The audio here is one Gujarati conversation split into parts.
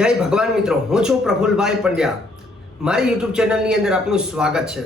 જય ભગવાન મિત્રો, હું છું પ્રફુલભાઈ પંડ્યા. મારી યુટ્યુબ ચેનલની અંદર આપનું સ્વાગત છે.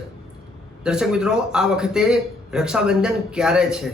દર્શક મિત્રો, આ વખતે રક્ષાબંધન ક્યારે છે?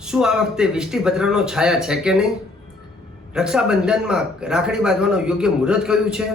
શું આ વખતે વિષ્ટિભદ્રનો છાયા છે કે નહીં? રક્ષાબંધનમાં રાખડી બાંધવાનું યોગ્ય મુહૂર્ત કયું છે?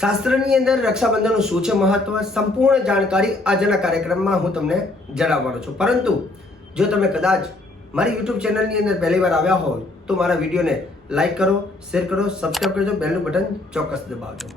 શાસ્ત્રની અંદર રક્ષાબંધનનું શું છે મહત્વ? સંપૂર્ણ જાણકારી આજના કાર્યક્રમમાં હું તમને જણાવવાનો છું. પરંતુ, જો તમે કદાચ મારી યુટ્યુબ ચેનલની અંદર પહેલી વાર આવ્યા હોય, તો મારા વિડીયોને લાઈક કરો શેર કરો સબસ્ક્રાઈબ કરજો બેલનું બટન ચોક્કસ દબાવજો.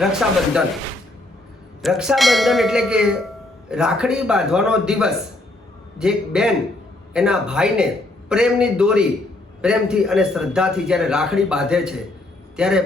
રક્ષાબંધન. રક્ષાબંધન એટલે કે રાખડી બાંધવાનો દિવસ. જે બેન એના ભાઈને પ્રેમની દોરી, પ્રેમથી અને શ્રદ્ધાથી જ્યારે રાખડી બાંધે છે, ત્યારે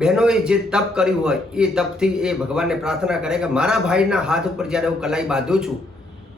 બહેનોએ જે તપ કર્યું હોય, એ તપથી એ ભગવાનને પ્રાર્થના કરે કે મારા ભાઈના હાથ ઉપર જ્યારે હું કલાઈ બાંધું છું,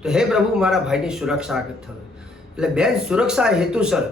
તો હે પ્રભુ, મારા ભાઈની સુરક્ષા થવે એટલે બેન સુરક્ષા હેતુસર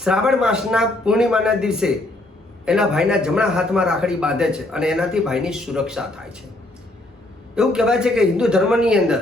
શ્રાવણ માસના પૂર્ણિમાના દિવસે એના ભાઈના જમણા હાથમાં રાખડી બાંધે છે અને એનાથી ભાઈની સુરક્ષા થાય છે. એવું કહેવાય છે કે હિન્દુ ધર્મની અંદર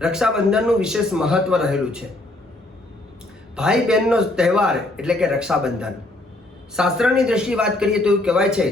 રક્ષાબંધનનું વિશેષ મહત્વ રહેલું છે. ભાઈ બહેનનો તહેવાર એટલે કે રક્ષાબંધન. શાસ્ત્રની દ્રષ્ટિએ વાત કરીએ તો એવું કહેવાય છે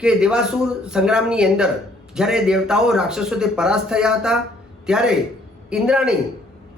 કે દેવાસુર સંગ્રામની અંદર જ્યારે દેવતાઓ રાક્ષસોથી પરાસ્ત થયા હતા, ત્યારે ઇન્દ્રાણી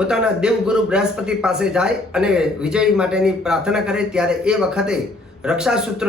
પોતાના દેવગુરુ બૃહસ્પતિ પાસે જાય અને વિજય માટેની પ્રાર્થના કરે ત્યારે એ વખતે રક્ષાસૂત્ર,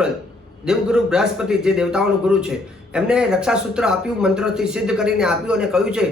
દેવગુરુ બૃહસ્પતિ જે દેવતાઓનો ગુરુ છે, એમને રક્ષાસૂત્ર આપ્યું, મંત્રથી સિદ્ધ કરીને આપ્યું અને કહ્યું છે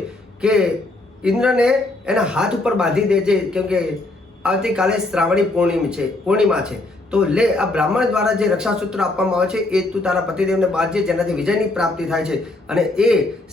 કે ઇન્દ્રને એના હાથ ઉપર બાંધી દેજે, કેમ કે આવતીકાલે શ્રાવણી પૂર્ણિમા છે પૂર્ણિમા છે. તો લે, આ બ્રાહ્મણ દ્વારા જે રક્ષાસૂત્ર આપવામાં આવે છે, એ તું તારા પતિદેવને બાંધજે જેનાથી વિજયની પ્રાપ્તિ થાય છે. અને એ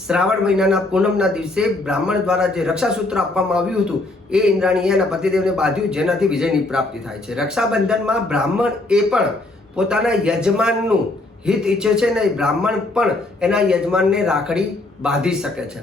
શ્રાવણ મહિનાના પૂનમના દિવસે બ્રાહ્મણ દ્વારા જે રક્ષાસૂત્ર આપવામાં આવ્યું હતું, એ ઇન્દ્રાણીએ એના પતિદેવને બાંધ્યું, જેનાથી વિજયની પ્રાપ્તિ થાય છે. રક્ષાબંધનમાં બ્રાહ્મણ એ પણ પોતાના યજમાનનું હિત ઈચ્છે છે ને બ્રાહ્મણ પણ એના યજમાનને રાખડી બાંધી શકે છે.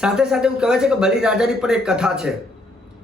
સાથે સાથે એવું કહેવાય છે કે બલિરાજાની પણ એક કથા છે.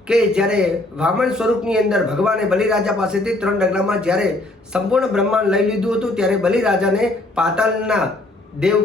કે જ્યારે વામન સ્વરૂપની અંદર ભગવાને બલિરાજા પાસેથી ત્રણ ડગલામાં જ્યારે સંપૂર્ણ બ્રહ્માંડ લઈ લીધું હતું, ત્યારે બલિરાજાને પાતાલના દેવ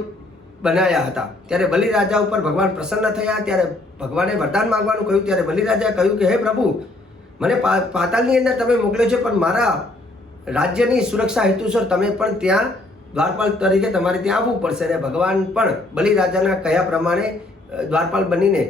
બનાવ્યા હતા. ત્યારે બલિરાજા ઉપર ભગવાન પ્રસન્ન થયા, ત્યારે ભગવાને વરદાન માંગવાનું કહ્યું, ત્યારે બલિરાજાએ કહ્યું કે, હે પ્રભુ, મને પાતાલની અંદર તમે મોકલ્યો છે, પણ મારા રાજ્યની સુરક્ષા હેતુસર તમે પણ ત્યાં દ્વારપાલ તરીકે તમારે ત્યાં આવવું પડશે. અને ભગવાન પણ બલિરાજાના કહ્યા પ્રમાણે દ્વારપાલ બનીને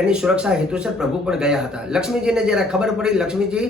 એની સુરક્ષા હેતુસર પ્રભુ પણ ગયા હતા. લક્ષ્મીજીને જ્યારે ખબર પડી, લક્ષ્મીજી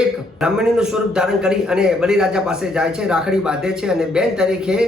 એક બ્રાહ્મણીનું સ્વરૂપ ધારણ કરી અને બલિરાજા પાસે જાય છે, રાખડી બાંધે છે અને બેન તરીકે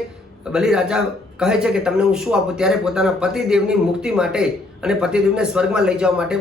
બલિરાજા કહે છે કે, તમને હું શું આપું? ત્યારે પોતાના પતિદેવની મુક્તિ માટે અને પતિદેવને સ્વર્ગમાં લઈ જવા માટે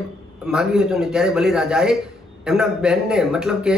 માગ્યું હતું ને ત્યારે બલિરાજાએ એમના બેનને મતલબ કે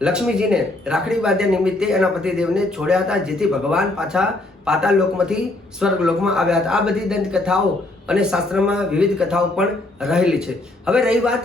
લક્ષ્મીજીને રાખડી બાંધ્યા નિમિત્તે એના પતિદેવને છોડ્યા હતા, જેથી ભગવાન પાછા પાતાળ લોકમાંથી સ્વર્ગ લોકમાં આવ્યા હતા. આ બધી દંત કથાઓ અને શાસ્ત્રમાં વિવિધ કથાઓ પણ રહેલી છે. હવે રહી વાત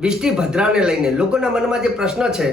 વિષ્ટિભદ્રાને લઈને. લોકોના મનમાં જે પ્રશ્ન છે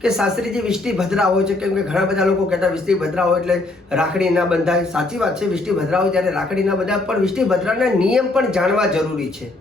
કે શાસ્ત્રીજી વિષ્ટિભદ્રા હોય છે, કેમ કે ઘણા બધા લોકો કહેતા વિષ્ટિભદ્રા હોય એટલે રાખડી ના બંધાય. સાચી વાત છે વિષ્ટિભદ્રા હોય ત્યારે રાખડી ના બંધાય, પણ વિષ્ટિભદ્રાના નિયમ પણ જાણવા જરૂરી છે.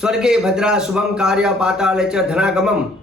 સ્વર્ગે ભદ્રા શુભમ કાર્ય પાતાળ ચ ધનાગમમ.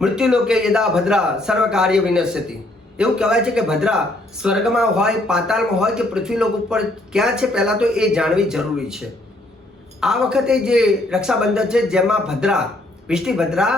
મૃત્યુલોકે યદા ભદ્રા સર્વ કાર્ય વિનશ્યતિ. એવું કહેવાય છે કે ભદ્રા સ્વર્ગમાં હોય, પાતાળમાં હોય કે પૃથ્વીલોક ઉપર ક્યાં છે પહેલાં તો એ જાણવી જરૂરી છે. આ વખતે જે રક્ષાબંધન છે જેમાં ભદ્રા વિષ્ટિભદ્રા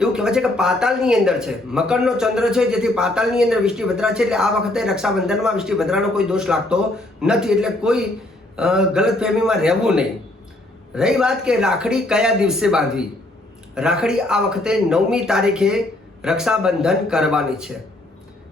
એવું કહેવાય છે કે પાતાળની અંદર છે. મકરનો ચંદ્ર છે જેથી પાતાળની અંદર વિષ્ટિભદ્રા છે એટલે આ વખતે રક્ષાબંધનમાં વિષ્ટિભદ્રાનો કોઈ દોષ લાગતો નથી એટલે કોઈ ગલતફહેમીમાં રહેવું નહીં. રહી વાત કે રાખડી કયા દિવસે બાંધવી? રાખડી આ વખતે નવમી તારીખે રક્ષાબંધન કરવાની છે.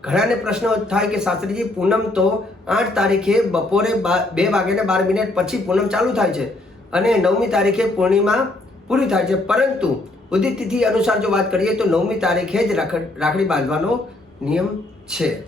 ઘણાને પ્રશ્ન થાય કે શાસ્ત્રીજી, પૂનમ તો આઠ તારીખે બપોરે બા- વાગ્યાને બાર મિનિટ પછી પૂનમ ચાલુ થાય છે અને નવમી તારીખે પૂર્ણિમા પૂરી થાય છે. પરંતુ ઉદિત તિથિ અનુસાર જો વાત કરીએ તો નવમી તારીખે જ રાખ- રાખડી બાંધવાનો નિયમ છે.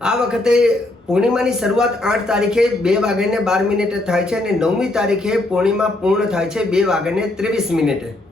આ વખતે પૂર્ણિમાની શરૂઆત આઠ તારીખે બે વાગ્યાને બાર મિનિટે થાય છે અને નવમી તારીખે પૂર્ણિમા પૂર્ણ થાય છે બે વાગ્યાને ત્રેવીસ મિનિટે.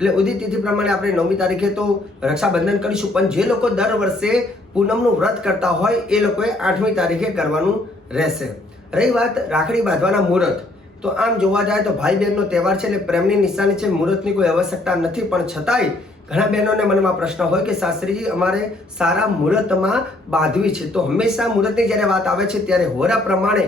એટલે ઉદિત તિથિ પ્રમાણે આપણે નવમી તારીખે તો રક્ષાબંધન કરીશું. પણ જે લોકો દર વર્ષે પૂનમનું વ્રત કરતા હોય, એ લોકોએ આઠમી તારીખે કરવાનું રહેશે. રહી વાત રાખડી બાંધવાના મુહૂર્ત. તો આમ જોવા જાય તો ભાઈ બહેનનો તહેવાર છે એટલે પ્રેમની નિશાની છે. મુહૂર્તની કોઈ આવશ્યકતા નથી. પણ છતાંય ઘણા બહેનોને મનમાં પ્રશ્ન હોય કે શાસ્ત્રીજી, અમારે સારા મુહૂર્તમાં બાંધવી છે. તો હંમેશા મુહૂર્તની જ્યારે વાત આવે છે, ત્યારે હોરા પ્રમાણે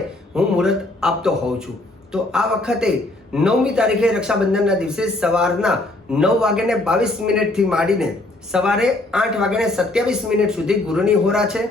હું મુહૂર્ત આપતો હોઉં છું. તો આ વખતે નવમી તારીખે રક્ષાબંધનના દિવસે સવારના નવ વાગ્યાને બાવીસ મિનિટથી માંડીને સવારે આઠ વાગ્યાને સત્યાવીસ મિનિટ સુધી ગુરુની હોરા છે,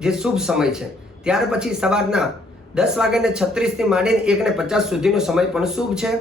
જે શુભ સમય છે. ત્યાર પછી સવારના દસ વાગ્યાને છત્રીસથી માંડીને એકને પચાસ સુધીનો સમય પણ શુભ છે.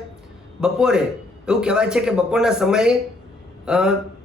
બપોરે એવું કહેવાય છે કે બપોરના સમયે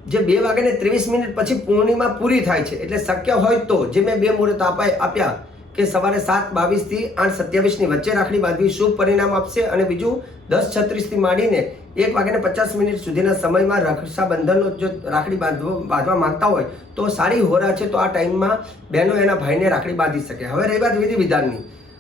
જે બે વાગ્યાને ત્રેવીસ મિનિટ પછી પૂર્ણિમા પૂરી થાય છે. એટલે શક્ય હોય તો જે મેં બે મુહૂર્ત આપાય આપ્યા કે સવારે સાત બાવીસથી આઠ સત્યાવીસની વચ્ચે રાખડી બાંધવી શુભ પરિણામ આપશે અને બીજું દસ છત્રીસથી માંડીને એક વાગ્યાને પચાસ મિનિટ સુધીના સમયમાં રક્ષાબંધનનો જો રાખડી બાંધવો, બાંધવા માંગતા હોય, તો સારી હોરા છે, તો આ ટાઈમમાં બહેનો એના ભાઈને રાખડી બાંધી શકે. હવે રહી વાત વિધિ વિધાનની.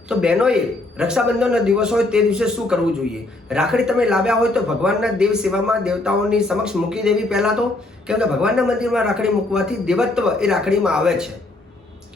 તો બહેનોએ રક્ષાબંધનનો દિવસ હોય તે દિવસે શું કરવું જોઈએ? રાખડી તમે લાવ્યા હોય તો ભગવાનના દેવ સેવામાં દેવતાઓની સમક્ષ મૂકી દેવી પહેલાં તો? કેમ કે ભગવાનના મંદિરમાં રાખડી મૂકવાથી દેવત્વ એ રાખડીમાં આવે છે.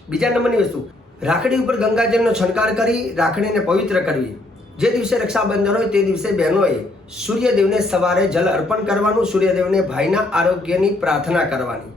બીજા નંબરની વસ્તુ. રાખડી ઉપર ગંગાજળનો છંટકાર કરી રાખડીને પવિત્ર કરવી. જે દિવસે રક્ષાબંધન હોય તે દિવસે બહેનોએ સૂર્યદેવને સવારે જલ અર્પણ કરવાનું, સૂર્યદેવને ભાઈના આરોગ્યની પ્રાર્થના કરવાની.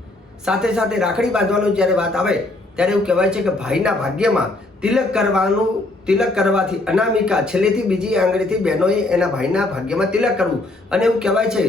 સાથે સાથે રાખડી બાંધવાનું જ્યારે વાત આવે, ત્યારે એવું કહેવાય છે કે ભાઈના ભાગ્યમાં તિલક કરવાનું, તિલક કરવાથી અનામિકા છેલ્લેથી બીજી આંગળીથી બહેનોએ એના ભાઈના ભાગ્યમાં તિલક કરવું. અને એવું કહેવાય છે,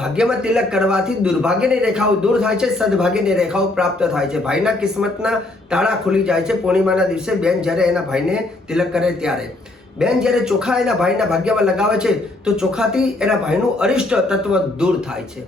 ભાગ્યમાં તિલક કરવાથી દુર્ભાગ્યની રેખાઓ દૂર થાય છે, સદભાગ્યની રેખાઓ પ્રાપ્ત થાય છે. ભાઈના કિસ્મતના તાળા ખુલી જાય છે. પૂર્ણિમાના દિવસે બેન જ્યારે એના ભાઈને તિલક કરે ત્યારે. બેન જ્યારે ચોખા એના ભાઈના ભાગ્યમાં લગાવે છે, તો ચોખાથી એના ભાઈનું અરિષ્ટ તત્વ દૂર થાય છે.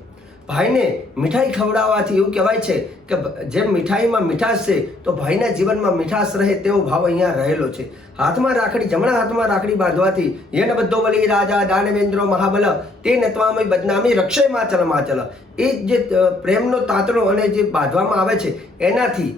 ભાઈને મીઠાઈ ખવડાવવાથી એવું કહેવાય છે કે જેમ મીઠાઈમાં મીઠાશ છે, તો ભાઈના જીવનમાં મીઠાશ રહે તેવો ભાવ અહીંયા રહેલો છે. હાથમાં રાખડી, જમણા હાથમાં રાખડી બાંધવાથી યન બધો બલી રાજા, દાનવેન્દ્રો, મહાબલ, તે નત્વામય બદનામી, રક્ષય માચલ માચલ. એ જે પ્રેમનો તાંતણો અને જે બાંધવામાં આવે છે, એનાથી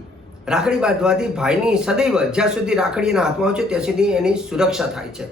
રાખડી બાંધવાથી ભાઈની સદૈવ જ્યાં સુધી રાખડી એના હાથમાં હોય છે, ત્યાં સુધી એની સુરક્ષા થાય છે.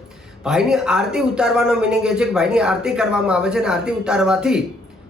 ભાઈની આરતી ઉતારવાનો મિનિંગ એ છે કે ભાઈની આરતી કરવામાં આવે છે અને આરતી ઉતારવાથી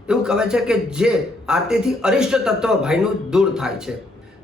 એવું કહે છે કે જે આરતીથી અરિષ્ટ તત્વ ભાઈનું દૂર થાય છે.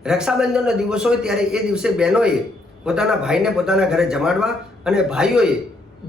રક્ષાબંધનનો દિવસ હોય ત્યારે એ દિવસે બહેનોએ પોતાના ભાઈને પોતાના ઘરે જમાડવા અને ભાઈઓએ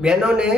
બહેનોને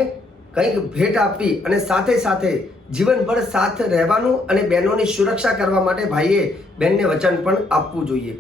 કંઈક ભેટ આપવી અને સાથે સાથે જીવનભર સાથ રહેવાનું અને બહેનોની સુરક્ષા કરવા માટે ભાઈએ બહેનને વચન પણ આપવું જોઈએ.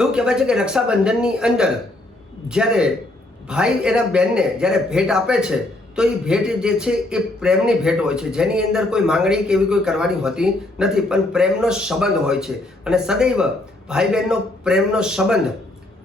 એવું કહેવાય છે કે રક્ષાબંધનની અંદર જ્યારે ભાઈ એના બહેનને જ્યારે ભેટ આપે છે, તો એ ભેટ જે છે એ પ્રેમની ભેટ હોય છે. જેની અંદર કોઈ માંગણી કે એવી કોઈ કરવાની હોતી નથી, પણ પ્રેમનો સંબંધ હોય છે. અને સદૈવ ભાઈ બહેનનો પ્રેમનો સંબંધ,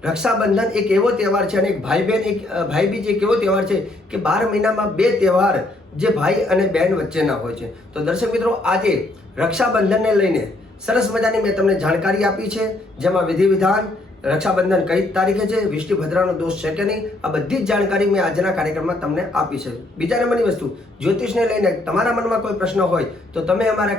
રક્ષાબંધન એક એવો તહેવાર છે અને એક ભાઈ બહેન એક ભાઈ બીજ એક એવો તહેવાર છે કે બાર મહિનામાં બે તહેવાર જે ભાઈ અને બહેન વચ્ચેના હોય છે. તો દર્શક મિત્રો, આજે રક્ષાબંધનને લઈને સરસ મજાની મેં તમને જાણકારી આપી છે, જેમાં વિધિ વિધાન રક્ષાબંધન કઈ તારીખે છે વિષ્ણુ ભદ્રાનો દોષ છે કે નહીં, આ બધી જ જાણકારી મેં આજના કાર્યક્રમમાં તમને આપી છે. બીજા નંબરની વસ્તુ, જ્યોતિષને લઈને તમારા મનમાં કોઈ પ્રશ્ન હોય, તો તમે અમારા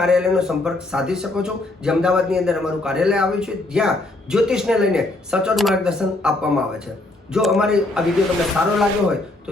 કાર્યાલયનો સંપર્ક સાધી શકો છો. જે અમદાવાદની અંદર અમારું કાર્યાલય આવ્યું છે, જ્યાં જ્યોતિષને લઈને સચોટ માર્ગદર્શન આપવામાં આવે છે. જો અમારી આ વીડિયો તમને સારો લાગ્યો હોય, તો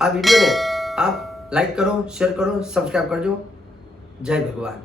આ વિડીયોને આપ લાઈક કરો, શેર કરો સબસ્ક્રાઈબ કરજો. જય ભગવાન.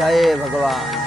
जय भगवान